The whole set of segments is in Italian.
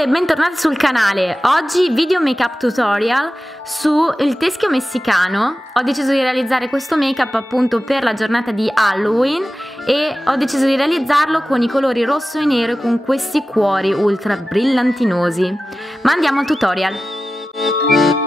tutte e bentornati sul canale. Oggi video make up tutorial sul teschio messicano. Ho deciso di realizzare questo make up appunto per la giornata di Halloween e ho deciso di realizzarlo con i colori rosso e nero e con questi cuori ultra brillantinosi. Ma andiamo al tutorial.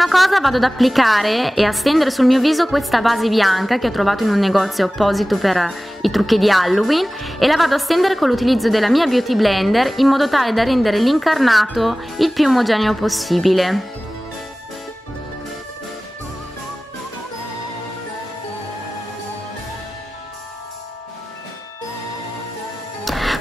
Prima cosa vado ad applicare e a stendere sul mio viso questa base bianca che ho trovato in un negozio apposito per i trucchi di Halloween e la vado a stendere con l'utilizzo della mia Beauty Blender in modo tale da rendere l'incarnato il più omogeneo possibile.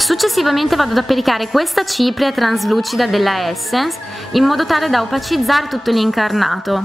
Successivamente vado ad applicare questa cipria traslucida della Essence in modo tale da opacizzare tutto l'incarnato.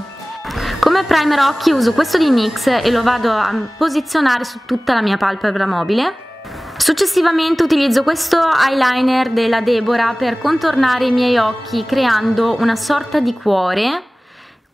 Come primer occhi uso questo di NYX e lo vado a posizionare su tutta la mia palpebra mobile. Successivamente utilizzo questo eyeliner della Deborah per contornare i miei occhi creando una sorta di cuore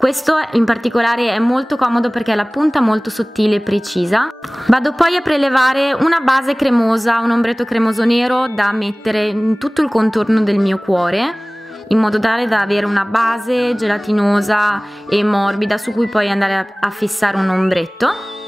questo in particolare è molto comodo perché ha la punta molto sottile e precisa. Vado poi a prelevare una base cremosa, un ombretto cremoso nero da mettere in tutto il contorno del mio cuore in modo tale da avere una base gelatinosa e morbida su cui poi andare a, fissare un ombretto.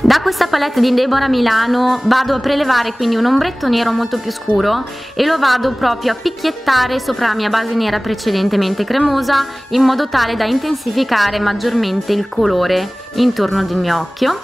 Da questa palette di Deborah Milano vado a prelevare quindi un ombretto nero molto più scuro e lo vado proprio a picchiettare sopra la mia base nera precedentemente cremosa in modo tale da intensificare maggiormente il colore intorno del mio occhio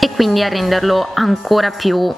e quindi a renderlo ancora più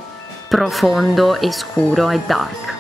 profondo e scuro e dark.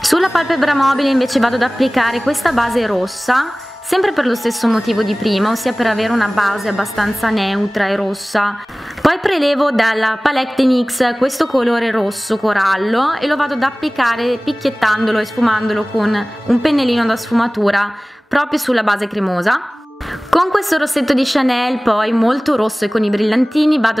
Sulla palpebra mobile invece vado ad applicare questa base rossa sempre per lo stesso motivo di prima, ossia per avere una base abbastanza neutra e rossa. Poi prelevo dalla palette NYX questo colore rosso corallo e lo vado ad applicare picchiettandolo e sfumandolo con un pennellino da sfumatura proprio sulla base cremosa. Con questo rossetto di Chanel poi molto rosso e con i brillantini vado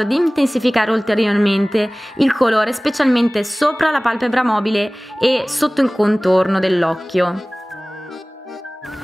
ad intensificare ulteriormente il colore specialmente sopra la palpebra mobile e sotto il contorno dell'occhio.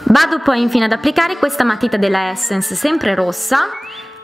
Vado poi infine ad applicare questa matita della Essence sempre rossa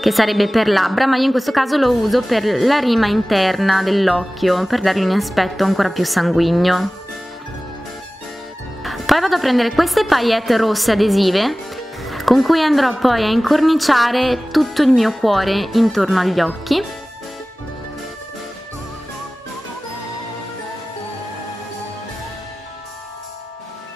che sarebbe per labbra ma io in questo caso lo uso per la rima interna dell'occhio per dargli un aspetto ancora più sanguigno. Poi vado a prendere queste paillette rosse adesive con cui andrò poi a incorniciare tutto il mio cuore intorno agli occhi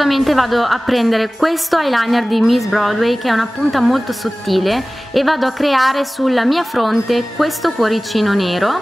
Successivamente vado a prendere questo eyeliner di Miss Broadway che è una punta molto sottile e vado a creare sulla mia fronte questo cuoricino nero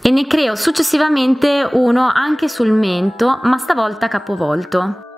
e ne creo successivamente uno anche sul mento ma stavolta capovolto.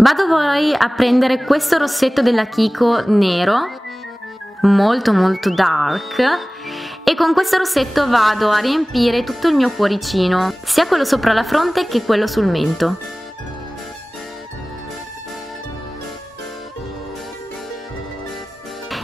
Vado poi a prendere questo rossetto della Kiko nero, molto molto dark, e con questo rossetto vado a riempire tutto il mio cuoricino, sia quello sopra la fronte che quello sul mento.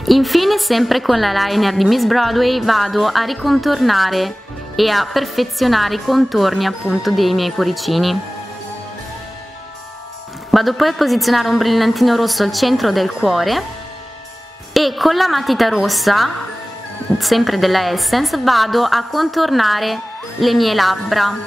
Infine, sempre con la liner di Miss Broadway, vado a ricontornare e a perfezionare i contorni appunto dei miei cuoricini. Vado poi a posizionare un brillantino rosso al centro del cuore e con la matita rossa, sempre della Essence, vado a contornare le mie labbra.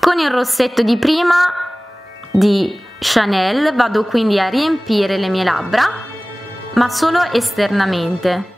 Con il rossetto di prima di Chanel vado quindi a riempire le mie labbra, ma solo esternamente.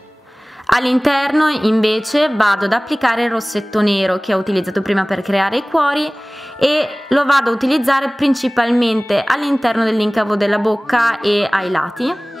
All'interno invece vado ad applicare il rossetto nero che ho utilizzato prima per creare i cuori e lo vado a utilizzare principalmente all'interno dell'incavo della bocca e ai lati.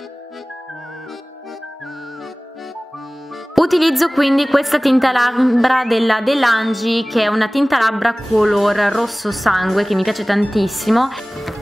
Utilizzo quindi questa tinta labbra della Delangi che è una tinta labbra color rosso sangue che mi piace tantissimo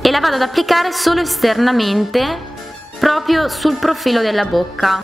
e la vado ad applicare solo esternamente proprio sul profilo della bocca.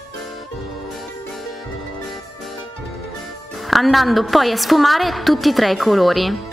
Andando poi a sfumare tutti e tre i colori.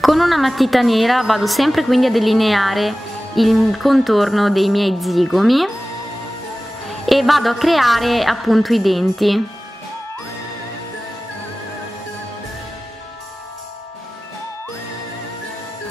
Con una matita nera vado sempre quindi a delineare il contorno dei miei zigomi e vado a creare appunto i denti.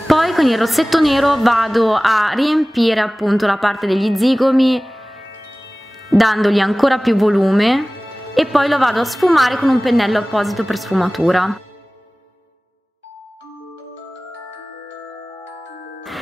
Poi con il rossetto nero vado a riempire appunto la parte degli zigomi dandogli ancora più volume e poi lo vado a sfumare con un pennello apposito per sfumatura.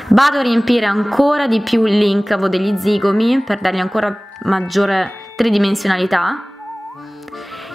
Vado a riempire ancora di più l'incavo degli zigomi per dargli ancora maggiore tridimensionalità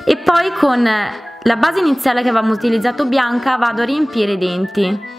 e poi con la base iniziale che avevamo utilizzato bianca vado a riempire i denti.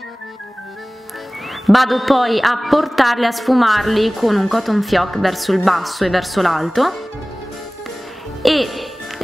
Vado poi a portarli a sfumarli con un cotton fioc verso il basso e verso l'alto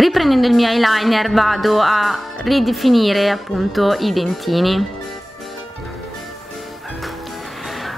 riprendendo il mio eyeliner vado a ridefinire appunto i dentini.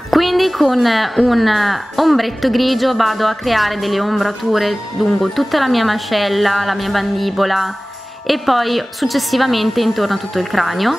Quindi con un ombretto grigio vado a creare delle ombrature lungo tutta la mia mascella, la mia mandibola e poi successivamente intorno a tutto il cranio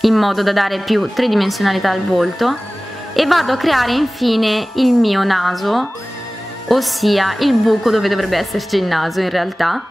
in modo da dare più tridimensionalità al volto e vado a creare infine il mio naso ossia il buco dove dovrebbe esserci il naso in realtà.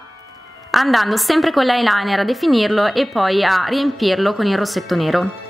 Andando sempre con l'eyeliner a definirlo e poi a riempirlo con il rossetto nero.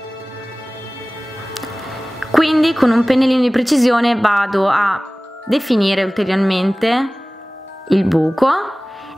Quindi con un pennellino di precisione vado a definire ulteriormente il buco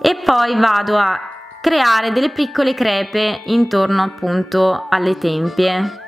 e poi vado a creare delle piccole crepe intorno appunto alle tempie.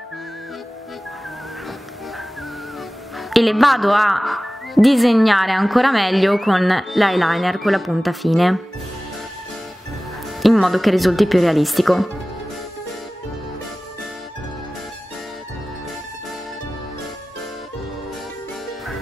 E le vado a disegnare ancora meglio con l'eyeliner con la punta fine in modo che risulti più realistico.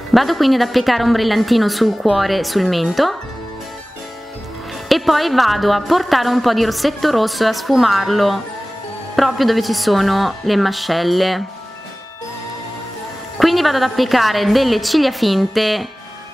Vado quindi ad applicare un brillantino sul cuore sul mento e poi vado a portare un po' di rossetto rosso e a sfumarlo proprio dove ci sono le mascelle quindi vado ad applicare delle ciglia finte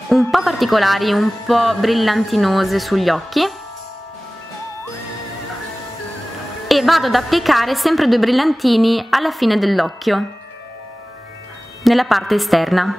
un po' particolari, un po' brillantinose sugli occhi. E vado ad applicare sempre due brillantini alla fine dell'occhio nella parte esterna.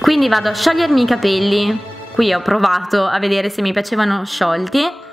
Quindi vado a sciogliermi i capelli. Qui ho provato a vedere se mi piacevano sciolti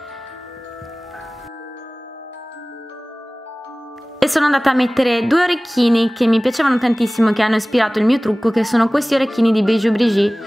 e sono andata a mettere due orecchini che mi piacevano tantissimo che hanno ispirato il mio trucco che sono questi orecchini di Bijou Brigitte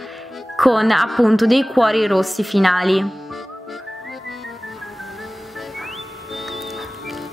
con appunto dei cuori rossi finali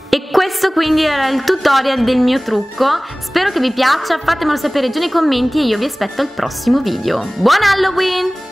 E questo quindi era il tutorial del mio trucco, spero che vi piaccia, fatemelo sapere giù nei commenti e io vi aspetto al prossimo video. Buon Halloween!